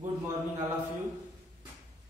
Good morning all of you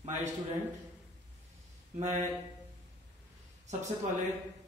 my student मैं सबसे पहले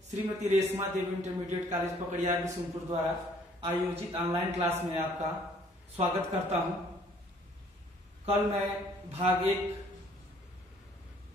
श्रीमती रेशमा देवी इंटरमीडिएट कॉलेज पकड़िया बिशुनपुर द्वारा आयोजित ऑनलाइन क्लास में आपका स्वागत करता हूँ। कल मैं भाग एक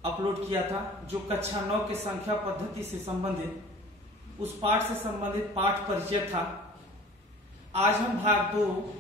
अपलोड किया था, जो कक्षा नौ के संख्या पद्धति से संबंधित, उस पाठ से संबंधित पाठ परिचय था। आज हम भाग दो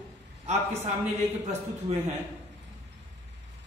आपके सामने लेके प्रस्तुत हुए हैं।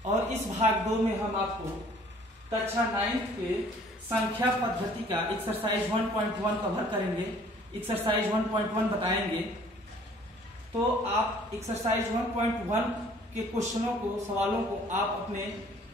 और इस भाग दो में हम आपको कक्षा नाइन्थ के संख्या पद्धति का एक्सरसाइज 1.1 कवर करेंगे। एक्सरसाइज 1.1 बताएँगे। तो आप एक्सरसाइज 1.1 के क्वेश्चनों को, सवालों को आप अपने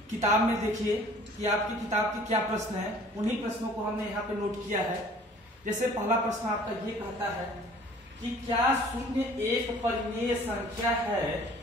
किताब में देखिए कि आपकी किताब के क्या प्रश्न है। उन्हीं प्रश्नों को हमने यहाँ पे नोट किया है। जैसे पहला प्रश्न आपका ये कहता है कि क्या शून्य एक परिमेय संख्या है?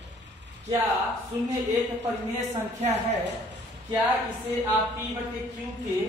क्या शून्य एक परिमेय संख्या है? क्या इसे आप पी बटे क्यू के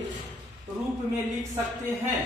रूप में लिख सकते हैं?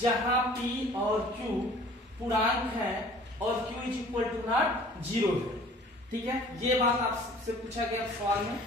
जहाँ पी और क्यू पूर्णांक है और Q is equal to not zero है। ठीक है? ये बात आपसे पूछा गया सवाल में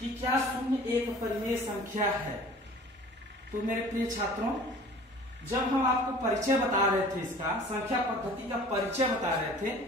कि क्या शून्य एक परिमेय संख्या है? तो मेरे प्रिय छात्रों, जब हम आपको परिचय बता रहे थे इसका, संख्या पद्धति का परिचय बता रहे थे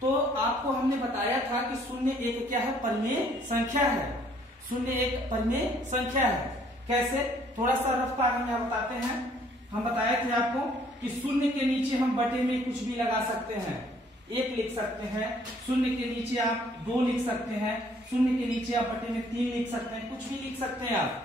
तो आपको हमने बताया था कि शून्य एक क्या है? परिमेय संख्या है। शून्य एक परिमेय संख्या है। कैसे? थोड़ा सा रफ्ता हम यहाँ बताते हैं। हम बताए थे आपको कि शून्य के नीचे हम बटे में कुछ भी लगा सकते हैं। एक लिख सकते हैं। शून्य के नीचे आप दो लिख सकते हैं। शून्य के नीचे आप बटे में तीन लिख सकते हैं। कुछ भी लिख सकते हैं आप।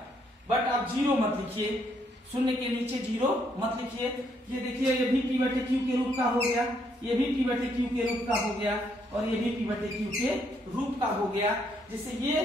बट आप ज़ीरो मत लिखिए। शून्य के नीचे ज़ीरो मत लिखिए। ये देखिए, ये भी पी बटे क्यू के रूप का हो गया। ये भी पी बटे क्यू के रूप का हो गया और ये भी पी बटे क्यू के रूप का हो गया। जिससे ये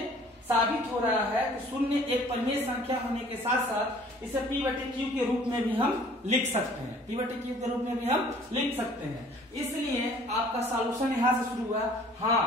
साबित हो रहा है कि शून्य एक परिमेय संख्या होने के साथ साथ इसे पी बटे क्यू के रूप में भी हम लिख सकते हैं। पी बटे क्यू के रूप में भी हम लिख सकते हैं। इसलिए आपका सॉल्यूशन यहाँ से शुरू हुआ। हाँ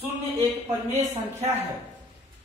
शून्य एक परिमेय संख्या है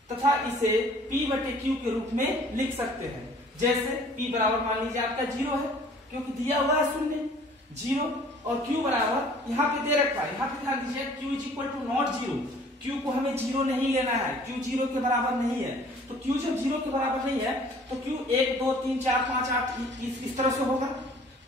तथा इसे पी बटे क्यू के रूप में लिख सकते हैं। जैसे p बराबर मान लीजिए आपका ज़ीरो है क्योंकि दिया हुआ है शून्य। ज़ीरो और q बराबर यहाँ पे दे रखा है। यहाँ पे ध्यान दीजिए q is equal to not zero q को हमें ज़ीरो नहीं लेना है। Q ज़ीरो के बराबर नहीं है। तो q जब ज़ीरो के बराबर नहीं है तो q एक दो तीन चार पाँच आठ इस, इस तरह से होगा।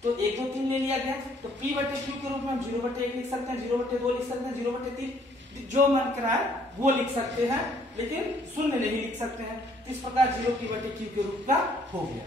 तो एक दो तीन ले लिया गया। तो p बटे क्यू के रूप में हम ज़ीरो बटे एक लिख सकते हैं ज़ीरो बटे दो लिख सकते हैं ज़ीरो बटे तीन। जो मन कराए वो लिख सकते हैं लेकिन शून्य नहीं लिख सकते हैं। इस प्रकार ज़ीरो की बटे क्यू के रूप का हो गया।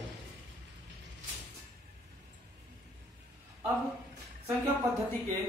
अब संख्या पद्धति के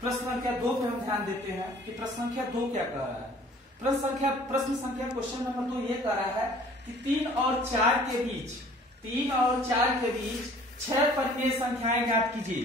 प्रश्न संख्या दो पे हम ध्यान देते हैं कि प्रश्न संख्या दो क्या कह रहा है। प्रश्न संख्या प्रश्न संख्या क्वेश्चन नंबर दो ये कह रहा है कि तीन और चार के बीच, तीन और चार के बीच छह परिमेय संख्याएँ ज्ञात कीजिए।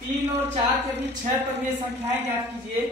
तीन और चार के बीच छह परिमेय संख्याएँ ज्ञात कीजिए।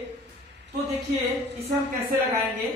तो देखिए, इसे हम कैसे लगाएँगे?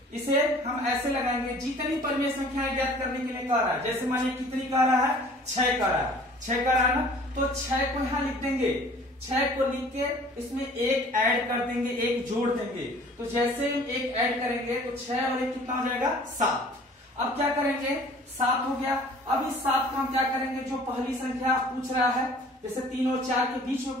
इसे हम ऐसे लगाएँगे जितनी परिमेय संख्याएँ ज्ञात करने के लिए कह रहा है। जैसे मानिए कितनी कह रहा है? छह कह रहा है। छह कह रहा है ना? तो छह को यहाँ लिख देंगे। छह को लिख के इसमें एक ऐड कर देंगे, एक जोड़ देंगे। तो जैसे हम एक ऐड करेंगे तो छह और एक कितना हो जाएगा? सात। अब क्या करेंगे? सात हो गया। अब इस सात को हम क्या करेंगे? जो पहली संख्या पूछ रहा है, जैसे तीन और चार के बीच में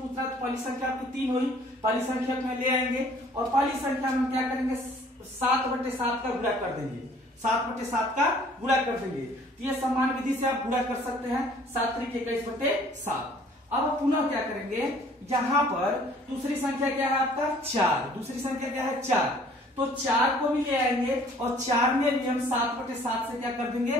पूछ रहा है तो पहली संख्या आपकी तीन हुई। पहली संख्या में ले आएँगे और पहली संख्या में हम क्या करेंगे? सात बटे सात का गुणा कर देंगे। सात बटे सात का गुणा कर देंगे। तो ये समान विधि से आप गुणा कर सकते हैं। सात त्रिक इक्कीस बटे सात। अब पुनः क्या करेंगे? यहाँ पर दूसरी संख्या क्या है आपका? चार। दूसरी संख्या क्या है? चार। तो चार को भी ले आएँगे और चार में भी हम सात बटे सात से क्या कर देंगे?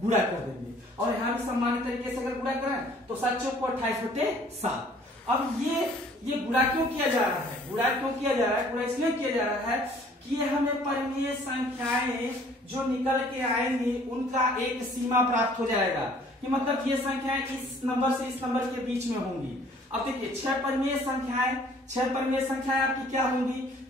गुणा कर देंगे। और यहाँ भी सामान्य तरीके से अगर गुणा करें तो सात चौक को अट्ठाईस बटे सात। अब ये ये गुणा क्यों किया जा रहा है? गुणा क्यों किया जा रहा है? गुणा इसलिए किया जा रहा है कि हमें परिमेय संख्याएँ जो निकल के आएँगी, उनका एक सीमा प्राप्त हो जाएगा। कि मतलब ये संख्याएँ इस नंबर से इस नंबर के बीच में होंगी। अब देखिए, छह परिमेय संख्याएँ, छह परिमेय संख्याएँ आपकी क्या होंगी?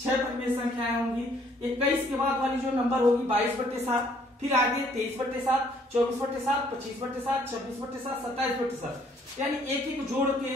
छह परिमेय संख्याएँ होंगी। इक्कीस के बाद वाली जो नंबर होगी, बाईस बट्टे सात, फिर आगे तेईस बट्टे सात, चौबीस बट्टे सात, पच्चीस बट्टे सात, छब्बीस बट्टे सात, सत्ताईस बट्टे सात। यानी एक एक जोड़ के,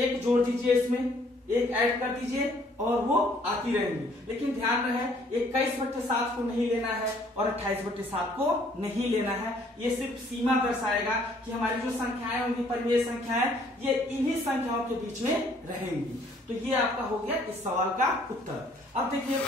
एक जोड़ दीजिए इसमें। एक ऐड कर दीजिए और वो आती रहेंगी। लेकिन ध्यान रहे इक्कीस बट्टे सात को नहीं लेना है और अट्ठाईस बट्टे सात को नहीं लेना है। ये सिर्फ़ सीमा दर्शाएगा कि हमारी जो संख्याएँ होंगी परिमेय संख्याएँ, ये इन्हीं संख्याओं के बीच में रहेंगी। तो ये आपका हो गया इस सवाल का उत्तर। अब देखिए,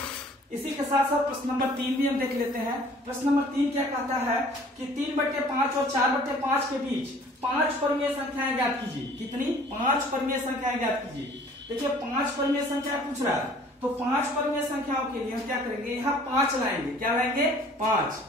इसी के साथ साथ प्रश्न नंबर तीन भी हम देख लेते हैं। प्रश्न नंबर तीन क्या कहता है कि तीन बट्टे पाँच और चार बट्टे पाँच के बीच पाँच परमीय संख्याएँ ज्ञात कीजिए। कितनी? पाँच परमीय संख्याएँ ज्ञात कीजिए। देखिए, पाँच परमीय संख्या पूछ रहा है। तो पाँच परमीय संख्याओं के लिए हम क्या करेंगे? यहाँ पाँच लाएँगे। क्या लाएँगे? पाँच।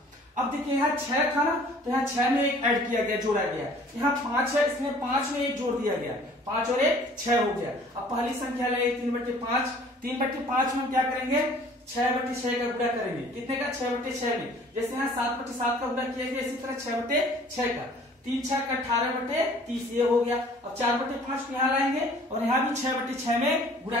अब देखिए, यहाँ छह था ना तो यहाँ छह में एक ऐड किया गया, जोड़ा गया। यहाँ पाँच है, इसमें पाँच में एक जोड़ दिया गया। पाँच और एक छह हो गया। अब पहली संख्या लगे तीन बटे पाँच। तीन बटे पाँच में क्या करेंगे? छह बटे छह का गुड़ा करेंगे। कितने का? छह बटे छह में। जैसे यहाँ सात बटे सात का गुड़ा किया गया, इसी तरह छह बटे छह का। तीन छह का अठारह बटे तीस, ये हो गया। अब चार बटे पाँच को यहाँ लाएँगे और यहाँ भी छह बटे छह में गुड़ा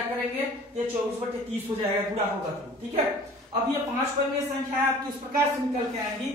करेंगे, ये चौबीस बटे तीस हो जाएगा गुड़ा होगा तो ठीक है? अब ये पाँच परिमेय संख्या आपकी इस प्रकार से निकल के आएँगी।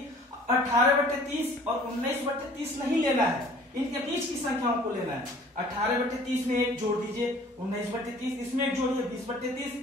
अठारह बटे तीस और उन्नीस बटे तीस नहीं लेना है, इनके बीच की संख्याओं को लेना है। अठारह बटे तीस में एक जोड़ दीजिए, उन्नीस बटे तीस, इसमें एक जोड़िए, बीस बटे तीस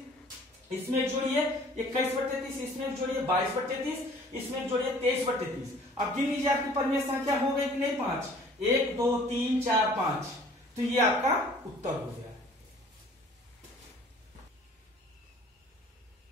इसमें जोड़िए इक्कीस बट्टे तीस इसमें जोड़िए बाईस बट्टे तीस इसमें जोड़िए तेईस बट्टे तीस अब गिन लीजिए आपकी परिमेय संख्या हो गई कि नहीं? पाँच। एक, दो, तीन, चार, पाँच। तो ये आपका उत्तर हो गया।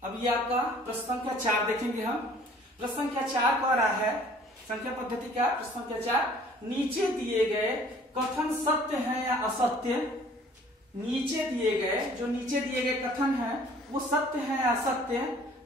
अब ये आपका प्रश्न संख्या चार देखेंगे हम। प्रश्न संख्या चार कह रहा है, संख्या पद्धति का प्रश्न संख्या चार, नीचे दिए गए कथन सत्य है या असत्य? नीचे दिए गए, जो नीचे दिए गए कथन है वो सत्य है, असत्य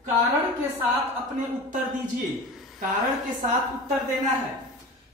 कारण के साथ अपने उत्तर दीजिए। कारण के साथ उत्तर देना है।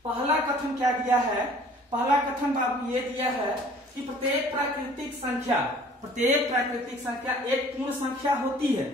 पहला कथन क्या दिया है? पहला कथन बाबू ये दिया है कि प्रत्येक प्राकृतिक संख्या, प्रत्येक प्राकृतिक संख्या एक पूर्ण संख्या होती है।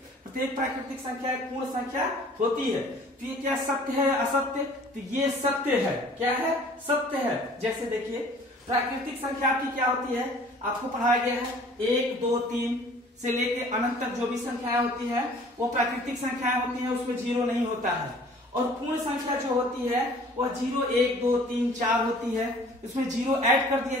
प्रत्येक प्राकृतिक संख्या एक पूर्ण संख्या होती है। तो ये क्या सत्य है, असत्य? तो ये सत्य है। क्या है? सत्य है। जैसे देखिए, प्राकृतिक संख्या आपकी क्या होती है? आपको पढ़ाया गया है, एक, दो, तीन से लेके अनंत तक जो भी संख्याएँ होती है, वो प्राकृतिक संख्याएँ होती है, उसमें ज़ीरो नहीं होता है। और पूर्ण संख्या जो होती है, वह ज़ीरो एक, दो, तीन, चार होती है। इसमें ज़ीरो ऐड कर दिया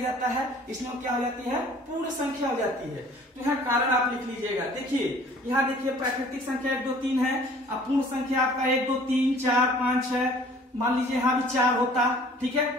जाता है इसमें क्या हो जाती है? पूर्ण संख्या हो जाती है। तो यहाँ कारण आप लिख लीजिएगा। देखिए, यहाँ देखिए प्राकृतिक संख्या एक, दो, तीन है। अब पूर्ण संख्या आपका एक, दो, तीन, चार, पाँच है। मान लीजिए यहाँ भी चार होता, ठीक है?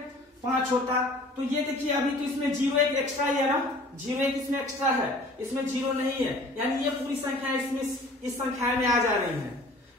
पाँच होता। तो ये देखिए, अभी तो इसमें ज़ीरो एक एक्स्ट्रा ही है ना? ज़ीरो एक इसमें एक्स्ट्रा है, इसमें ज़ीरो नहीं है। यानी ये पूरी संख्या इसमें इस संख्या में आ जा रही है।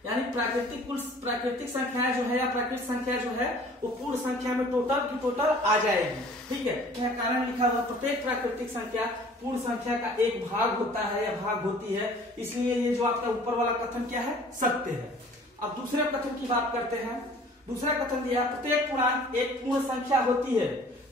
यानी प्राकृतिक कुल, प्राकृतिक संख्या जो है या प्राकृतिक संख्या जो है, वो पूर्ण संख्या में टोटल की टोटल आ जाएगी। ठीक है? यह कारण लिखा हुआ प्रत्येक प्राकृतिक संख्या पूर्ण संख्या का एक भाग होता है या भाग होती है। इसलिए ये जो आपका ऊपर वाला कथन क्या है? सत्य है। अब दूसरे कथन की बात करते हैं। दूसरा कथन दिया, प्रत्येक पूर्णांक एक पूर्ण संख्या होती है।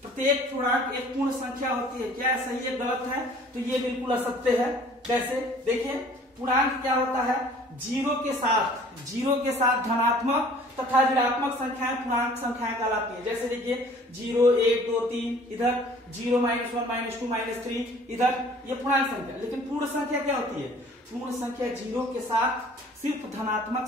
प्रत्येक पूर्णांक एक पूर्ण संख्या होती है। क्या सही है, गलत है? तो ये बिल्कुल असत्य है। कैसे? देखिए, पूर्णांक क्या होता है? ज़ीरो के साथ, ज़ीरो के साथ धनात्मक तथा ऋणात्मक संख्याएँ पूर्णांक संख्याएँ कहलाती है। जैसे देखिए, ज़ीरो, एक, दो, तीन, इधर zero minus one, minus two, minus three, इधर ये पूर्णांक संख्या। लेकिन पूर्ण संख्या क्या होती है? पूर्ण संख्या ज़ीरो के साथ सिर्फ़ धनात्मक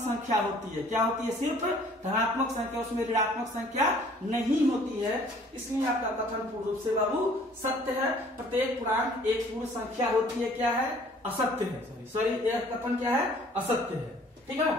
संख्या होती है। क्या होती है? सिर्फ़ धनात्मक संख्या, उसमें ऋणात्मक संख्या नहीं होती है। इसलिए आपका कथन पूर्ण रूप से बाबू सत्य है। प्रत्येक पूर्णांक एक पूर्ण संख्या होती है। क्या है? असत्य है। सॉरी सॉरी यह कथन क्या है? असत्य है। ठीक है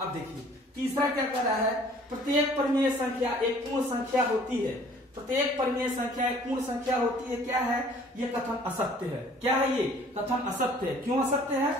अब देखिए तीसरा क्या कह रहा है? प्रत्येक परिमेय संख्या एक पूर्ण संख्या होती है। प्रत्येक परिमेय संख्या एक पूर्ण संख्या होती है, क्या है? ये कथन असत्य है। क्या है ये? कथन असत्य है। क्यों असत्य है?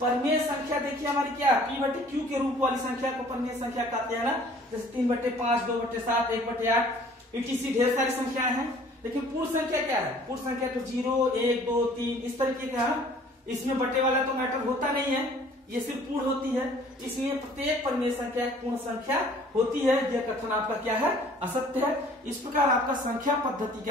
परमेय संख्या देखिए हमारी क्या? पी बटे क्यू के रूप वाली संख्या को परमेय संख्या कहते हैं ना? जैसे तीन बटे पाँच, दो बटे सात, एक बटे आठ। इटीसी ढेर सारी संख्याएँ हैं। लेकिन पूर्ण संख्या क्या है? पूर्ण संख्या तो ज़ीरो, एक, दो, तीन, इस तरीके का इसमें बटे वाला तो मैटर होता नहीं है। ये सिर्फ़ पूर्ण होती है, इसलिए प्रत्येक परमेय संख्या पूर्ण संख्या होती है। यह कथन आपका क्या है? असत्य है। इस प्रकार आपका संख्या पद्धति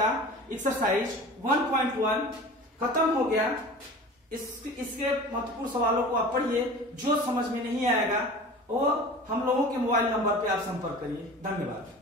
का एक्सरसाइज 1.1 खत्म हो गया। इस, इसके महत्वपूर्ण सवालों को आप पढ़िए, जो समझ में नहीं आएगा, वो हम लोगों के मोबाइल नंबर पे आप संपर्क करिए। धन्यवाद।